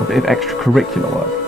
a bit of extracurricular work.